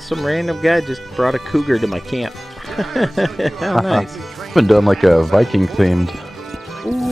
Some random guy just brought a cougar to my camp. oh, nice. Haven't done like a Viking themed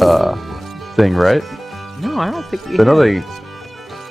uh thing, right? No, I don't think we I know they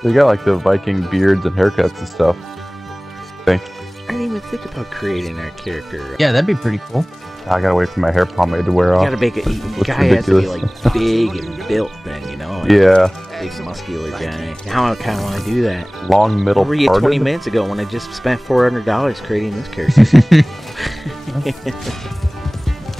they got like the Viking beards and haircuts and stuff. I think I didn't even think about creating our character. Yeah, that'd be pretty cool. I gotta wait for my hair pomade to wear You off. gotta make it. Looks guy has to be like big and built, then you know. Yeah, Big muscular guy. Now I kind of want to do that. long middle Where were you 20 minutes ago when I just spent $400 creating this character?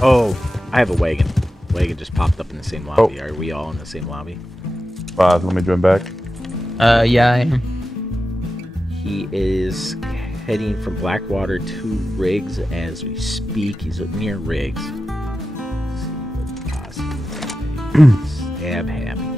oh, I have a wagon. Wagon just popped up in the same lobby. Are we all in the same lobby? Uh, let me join back. Uh, yeah, I am. He is heading from Blackwater to Riggs as we speak. He's near Riggs. Let's see what possible Stab happy.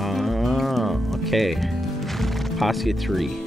Oh, okay. Posse of three.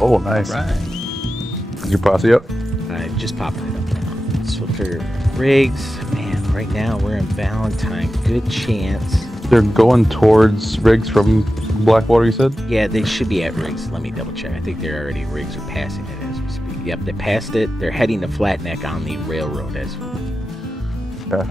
Oh, nice. Right. Is your posse up? I'm just popping it up now. So for Riggs, man, right now we're in Valentine. Good chance. They're going towards Riggs from Blackwater. You said? Yeah, they should be at Riggs. Let me double check. I think they're already Riggs are passing it as we speak. Yep, they passed it. They're heading to Flatneck on the railroad as Yeah.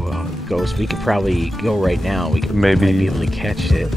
Well, Ghost. We could probably go right now. We could Maybe- might be able to catch it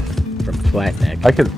from Flatneck. I could.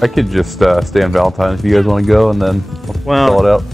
I could just uh, stay in Valentine if you guys want to go, and then I'll Well- fill it out.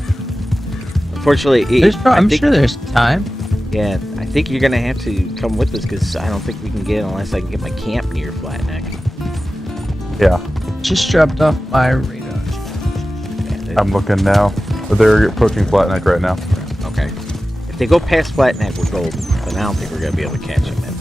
Unfortunately, it- There's pro- I I'm think, sure there's time. Yeah, I think you're gonna have to come with us because I don't think we can get unless I can get my camp near Flatneck. Yeah, Just dropped off my radar. Yeah, I'm looking now. But they're approaching Flatneck right now. Okay. If they go past Flatneck, we're golden. But I don't think we're gonna be able to catch them.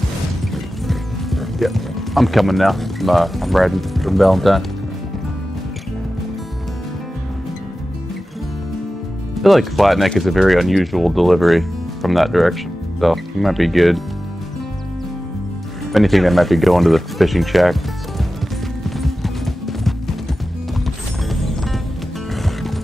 Yeah, I'm coming now. I'm, uh, I'm riding from Valentine. I feel like Flatneck is a very unusual delivery from that direction, so it might be good. If anything, they might be going to the fishing shack.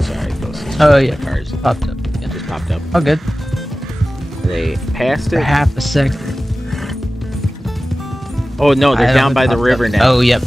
Sorry, Ghost. Oh, yeah. Cars Popped up. Yeah. just popped up. Oh, good. They passed For it. half a second. Oh no, they're I down by the river up. now. Oh, yep.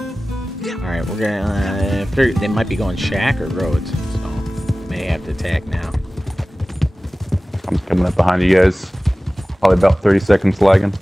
All right, we're gonna. Uh, they're, might be going shack or roads, so may have to attack now. I'm coming up behind you guys. Probably about 30 seconds lagging.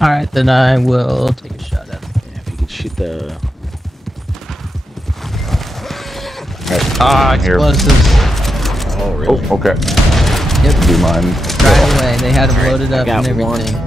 All right, then I will take a shot at it. Yeah, if you could shoot the. Ah, Here. explosives. Oh really? Oh, okay. Yep. Do mine. Right away. They had them All right, loaded up got and one. everything.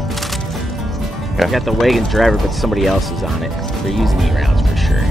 I got the wagon driver, but somebody else is on it. They're using E rounds for sure.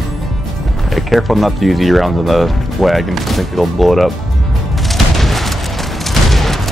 Hey, careful not to use E rounds on the wagon. I think it'll blow it up.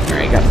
All right, got.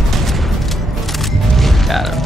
Got him.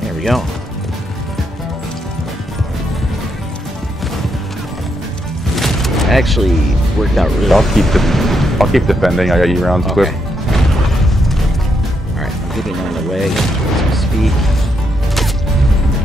There we go. Actually, worked out really. I'll keep the, I'll keep defending. I got E rounds Okay. equipped. Alright, I'm getting on the way as we speak.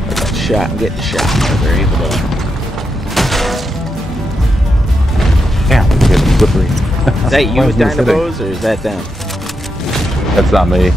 I got shot. I'm getting shot. They're able to. Damn, it's getting slippery. Is that you with is he sitting? dynamos or is that them? That's not me.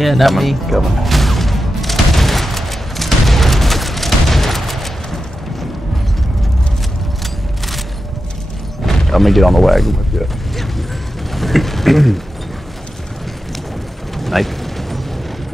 Yeah, not Coming, me. coming. I'm gonna get on the wagon with you. nice.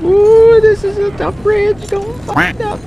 Ooh, this is a tough bridge. Don't fuck up.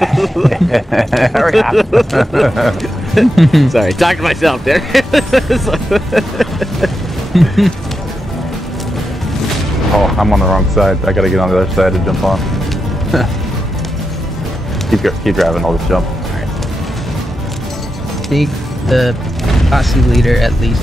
Hurry up. Sorry, talking to myself there. Oh, I'm on the wrong side. I gotta get on the other side to jump on. keep, keep driving, I'll just jump. Take the posse leader at least.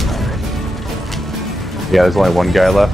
Yeah, there's only one guy left.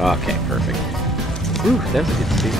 okay, perfect. Ooh, that was a good speed.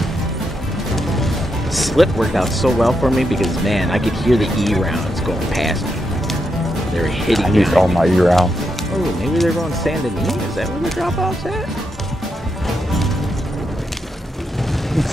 Slip worked out so well for me because man, I could hear the E rounds going past me. They were hitting I me. used all my E rounds. Oh, maybe they're going Saint Denis. Is that where the drop off's at?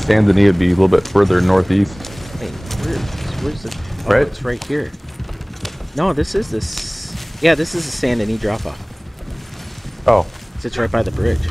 The would be a little bit further northeast. Wait, where, where's the? Oh, Right? It's right here. No, this is this. Yeah, this is the Saint Denis drop off. Oh, Sits right by the bridge.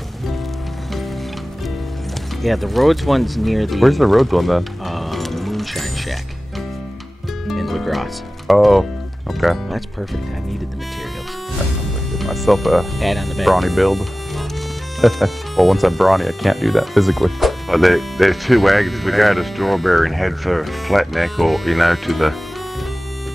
Yeah, the roads one's near the where's the roads one then? uh, Moonshine Shack in Lagras. Oh, okay. That's perfect. I needed the materials. Get myself a Add on the back. brawny build. well, once I'm brawny, I can't do that physically. Well, there, there's two wagons. We go to Strawberry and head for Flatneck or, you know, to the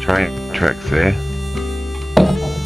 train tracks there.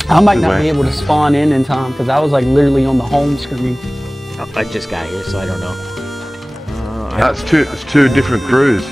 I might not be able to spawn in in time because I was like literally on the home screen. I just got here, so I don't know. Uh, I- That's two, it's two different crews.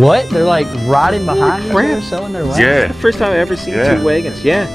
What? They're like riding behind me crap. there, selling their wagon? Yeah. the first time I've ever seen Yeah. two wagons. Yeah.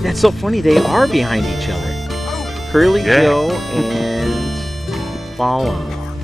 That's so funny. They are behind each other. Curly Yeah. Joe and Follow.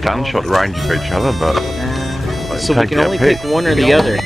Gunshot range of each other, but Uh, so we can only pick. pick one or the other.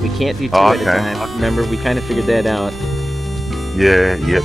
We can't do two Oh, at a time. Remember, we kind of figured that out. yeah, yep.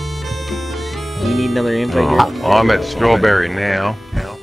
You need another invite here. Oh, I'm at Strawberry now.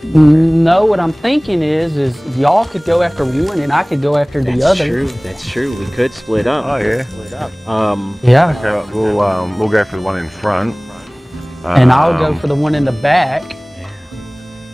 No, what I'm thinking is, is y'all could go after one and I could go after the That's other. true. That's true. We could split up. Oh, yeah. Um, Yeah. Okay, we'll, um, we'll go for the one in front. And I'll go Um, for the one in the back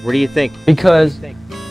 what do you think? because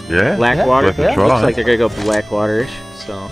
Yeah? Blackwater? worth a yeah. Looks like they're gonna go Blackwater-ish. So.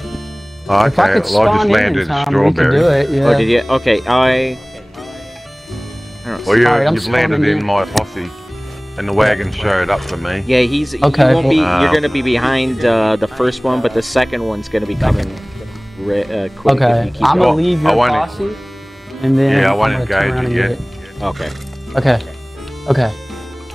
Oh, if I okay, could well, I just landed in in time, we could Strawberry. do it. Yeah. Oh, did you? Okay, I. I don't Well, you, Alright, I'm you've landed in in. my posse, and the wagon showed up for me. Yeah, he's. he Okay. won't be. Um, you're gonna be behind uh, the first one, but the second one's gonna be coming re- uh, quick. If Okay, you keep I'm going. gonna leave I your wanna- posse, and then Yeah, I I'm wanna gonna engage around and you, Okay. It. Okay, okay.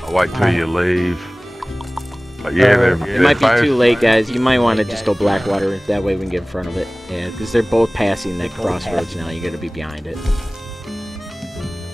I'll wait till Alright. you leave. But yeah, Uh, they're, It they're might be too late, guys. You might want to just go Blackwater. That way we can get in front of it. Yeah, because they're both passing that crossroads now. You got to be behind it.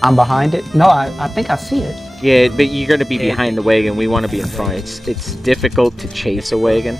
I'm behind it. No, I, I think I see it. Yeah, but you're going to be behind the wagon. We want to be in front. It's it's difficult to chase a wagon,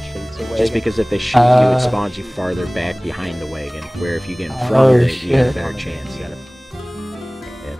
just because if they shoot you, Uh. it spawns you farther back behind the wagon. Where if you get in front Oh, of it, you have a shit. better chance. Yeah,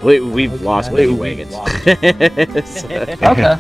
we, we've lost many wagons. So- Okay.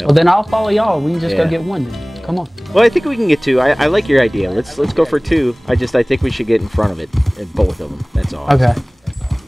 Well, then I'll follow y'all. We can just Yeah. go get one. Then. Come on. well, I think we can get two. I, I like your idea. Let's let's go for two. I just I think we should get in front of it, in both of them. That's all. Okay.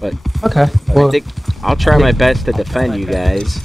But- okay. I Well, think I'll try my best to defend you guys.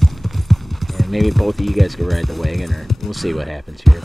And maybe both of you guys can ride the wagon, or we'll see what happens here.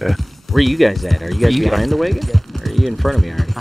Yeah. Where are you guys at? Are you guys behind the wagon? Or are you in front of me already?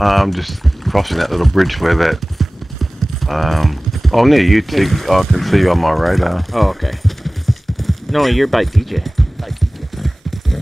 I'm just crossing that little bridge where that. Um, oh, near you, Tig. I can see you on my radar. Oh, okay. No, you're by DJ.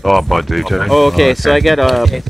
Oh, by DJ. Oh, okay. So I got a.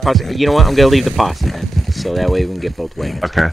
Posse. You know what? I'm gonna leave the posse then, so that way we can get both wagons. Okay.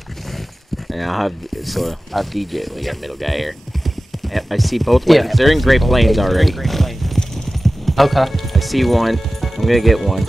And I'll have so I'll have DJ. We got middle guy here. I see both Yeah. They're in Great Plains already. okay. I see one. I'm gonna get one.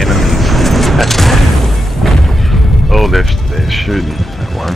Enemies. oh, they're, they're shooting that one.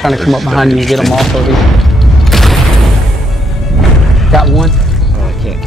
Trying to come up behind you and get them off of you. Got one. Oh, I can't.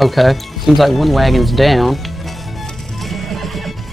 Okay. Seems like one wagon's down.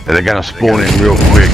They're gonna spawn in real quick.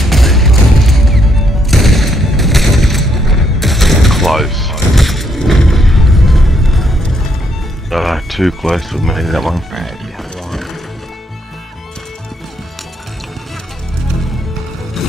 Too close for me, that one. Alright, got.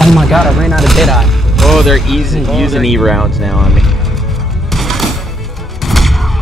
Oh my god, I ran out of Deadeye. Oh, they're easy, using E rounds now on me.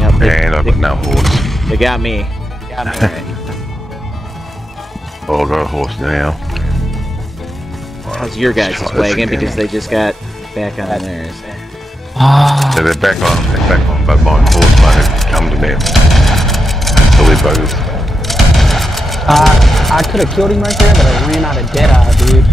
Yep, they, And I've got no horse. they got me. Alright. Oh, I've got a horse now. How's your guys' Try this wagon? Because they just got back on theirs. Ah, So they're back on, they're back on, but my horse might come to me. Silly buggers. Uh, I, I could have killed him right there, but I ran out of Deadeye, dude.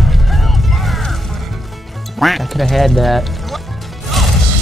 I could have had that.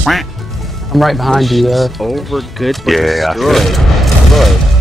I'm right behind you, though. Over good but Yeah, I feel destroyed.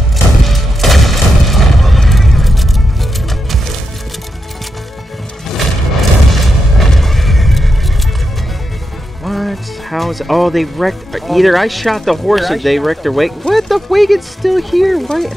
What? How's oh they wrecked either I shot the horse or they wrecked their wagon. What the wagon's still here? What?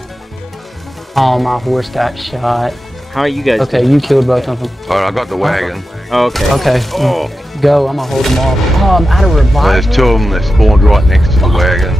Oh, my horse got shot. How are you guys? Okay, doing? you killed both of them. Alright, I got the wagon. Oh, okay. Okay, Oh, go. I'm gonna hold them off. Oh, I'm out of there's two of them that spawned right next to the wagon.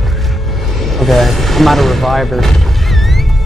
Okay, I'm out of reviver.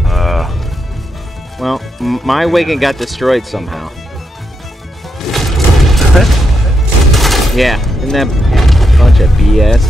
Uh, Well, my wagon got destroyed somehow. yeah, isn't that a bunch of BS?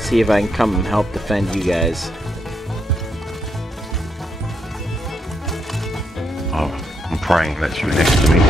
See if I can come and help defend you guys. oh, I'm praying that's you next to me.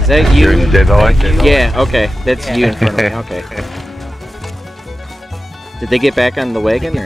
Is that You're in dead eye. Yeah, okay. That's you in front of me. Okay. Did they get back on the wagon? Or?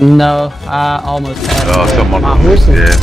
No, I almost had. Oh, but someone. My horse is Yeah.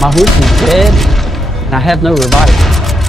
my horse is dead, and I have no revival.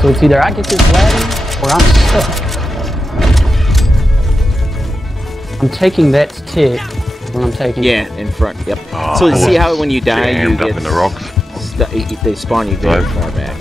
So it's either I get this wagon or I'm stuck. I'm taking that tick when I'm taking. Yeah, in front. Yep. Oh, so see how when you die, you jammed get up in the rocks. stu- they spawn you very Right. far back.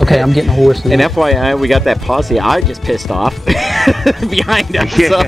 Okay, I'm getting a horse now. And FYI, we got that posse. I just pissed off behind us. so-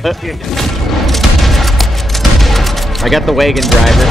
I got the wagon driver,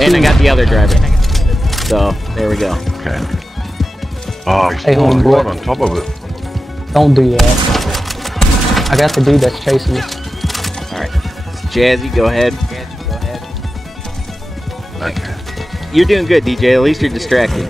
and I got the other driver. So there we go. Okay. Oh, he Hey, spawned homeboy. on top of it. Don't do that. I got the dude that's chasing us. All right, Jazzy, go ahead. Jazzy, go Okay. You're doing good, DJ. At least you're distracted.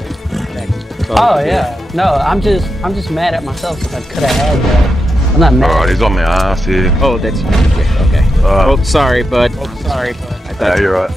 Oh yeah. No, I'm just I'm just mad at myself because I could have had that. I'm not mad. Alright, he's on my ass here. Oh, that's you, DJ. Okay. Uh, oh, sorry, bud. Oh, sorry, bud. I Yeah, thought. you're right.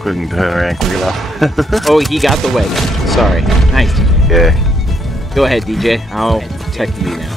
Couldn't turn around quick enough. Oh, he got the wagon. Sorry. Nice. Yeah. Go ahead, DJ. I'll protect you now.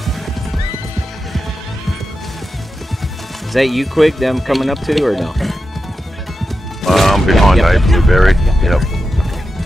Is that you, Quig? Them coming up to, you or no? Uh, I'm behind Yep, A yep. Blueberry. Yep.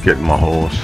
Getting my horse.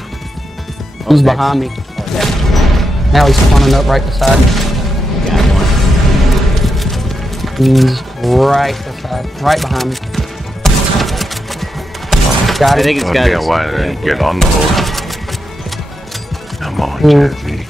Who's that's- behind me? Now he's spawning up right beside me. Got one. He's right beside, right behind me. Got I it. think it's I'll got. get his- away and get on the horse. Come on, Mm. Jazzy.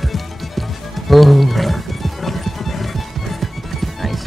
Nice.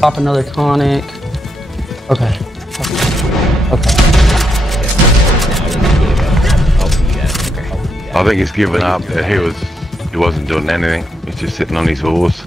Pop another tonic. Okay. Okay. Oh, you got it. Okay. I think he's given up. He was. He wasn't doing anything. He's just sitting on his horse.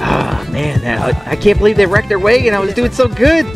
Ah, man, that, I, I can't believe they wrecked their wagon. I was doing so good.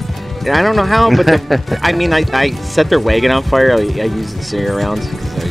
I don't know how, but the, I mean, I, I set their wagon on fire. I, I used the cinder rounds because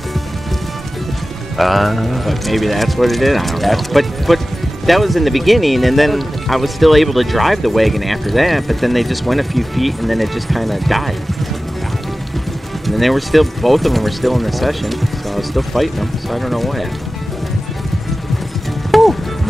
I Uh, But maybe that's what it is. I don't know. But but that was in the beginning, and then I was still able to drive the wagon after that. But then they just went a few feet, and then it just kind of died. And then they were still both of them were still in the session, so I was still fighting them. So I don't know what happened.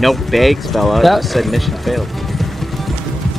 No bags fell out. It That- just said mission failed.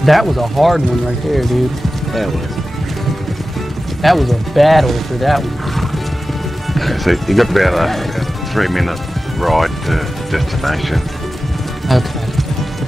That was a hard one right there, dude. That was. That was a battle for that one. so you got about a three-minute ride to destination. Okay.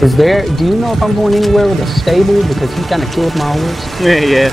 Is there? Do you know if I'm going anywhere with a stable because he kind of killed my horse? Yeah, yeah.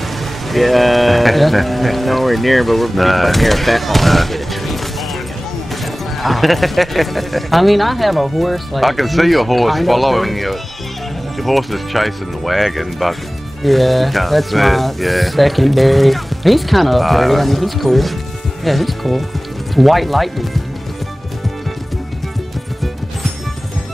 Yeah. Yeah. uh, nowhere near, but we're pretty Nah. far near a fat. Oh, I get a tree. I mean, I have a horse like. I can see your horse following you. Your horse is chasing the wagon, but Yeah, that's my yeah. secondary. He's kind of Ah. upgraded. I mean, he's cool. Yeah, he's cool. It's white lightning.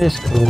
It's cool.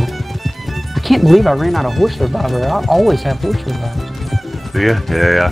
I can't believe I ran out of horse reviver. I always have horse reviver. yeah, yeah,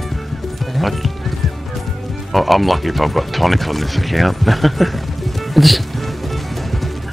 yeah. I, I'm lucky if I've got tonic on this account. I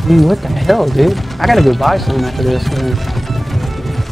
mean, what the hell, dude? I gotta go buy some after this. Man.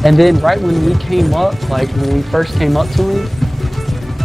And then right when we came up, like when we first came up to him,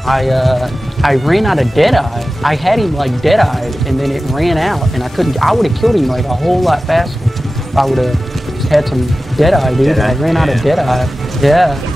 I uh, I ran out of Deadeye. I had him like Deadeye, and then it ran out, and I couldn't. I would have killed him like a whole lot faster. if I would have just had some Deadeye, dude. Deadeye, I ran out of yeah. Deadeye. Yeah.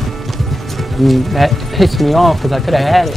And that pissed me off because I could have had it.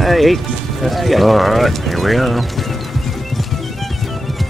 Hey, All right, here we are.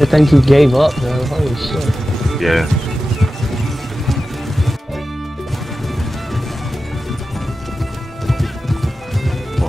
I think he gave up though. Holy shit. Yeah.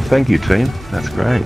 Thank you, team. That's great.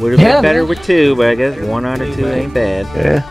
Would have Yeah, been better man. with two, but I guess one out of two ain't bad. Yeah.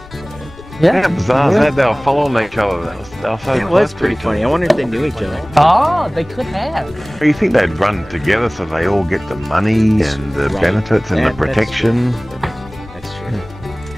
Yeah. Yeah, bizarre. Yeah. They were following each other. That was, that was, so That was pretty funny. I wonder if they knew each other. Oh, they could have. You think they'd run together so they all get the money and the Right. benefits and That- the that's protection?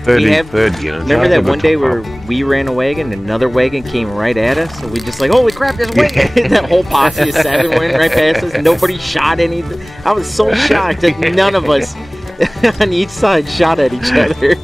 That's true. Third, We have- third unit. Remember that one day where we ran a wagon and another wagon came right at us? And we just like, holy crap, there's a wagon! that whole posse of seven went right past us. Nobody shot anything. I was so shocked that none of us on each side shot at each other.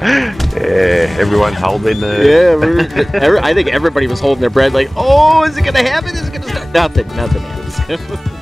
yeah, everyone holding the. yeah, we- every- I think everybody was holding their breath like, oh, is it going to happen? Is it going to start? Nothing, nothing happens.